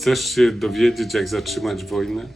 Chcesz się dowiedzieć, jak zatrzymać wojnę?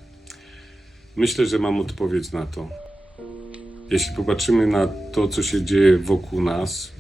Myślę, że mam odpowiedź na to. Jeśli popatrzymy na to, co się dzieje wokół nas,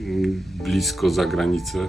mm, blisko za granicę,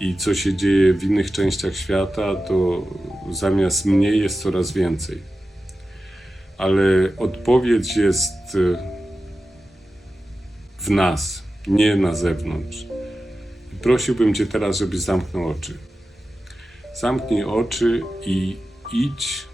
i co się dzieje w innych częściach świata, to zamiast mniej jest coraz więcej. Ale odpowiedź jest y, w nas, nie na zewnątrz. Prosiłbym Cię teraz, żebyś zamknął oczy. Zamknij oczy i idź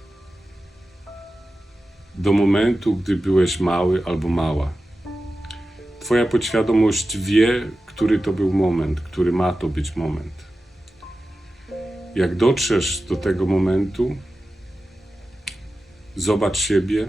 do momentu, gdy byłeś mały albo mała. Twoja podświadomość wie, który to był moment, który ma to być moment. Jak dotrzesz do tego momentu, zobacz siebie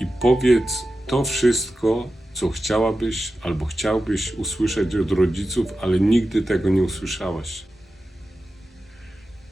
i powiedz to wszystko, co chciałabyś albo chciałbyś usłyszeć od rodziców, ale nigdy tego nie usłyszałaś.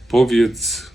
Powiedz,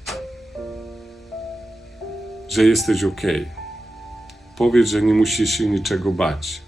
że jesteś ok. Powiedz, że nie musisz się niczego bać.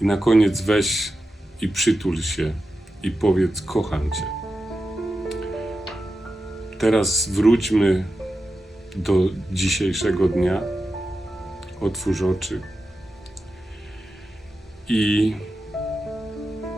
I na koniec weź i przytul się i powiedz: Kocham Cię. Teraz wróćmy do dzisiejszego dnia. Otwórz oczy. I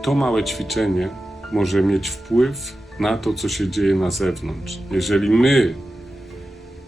to małe ćwiczenie może mieć wpływ na to, co się dzieje na zewnątrz. Jeżeli my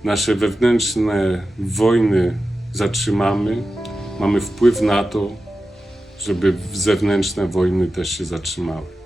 nasze wewnętrzne wojny zatrzymamy, mamy wpływ na to, żeby zewnętrzne wojny też się zatrzymały.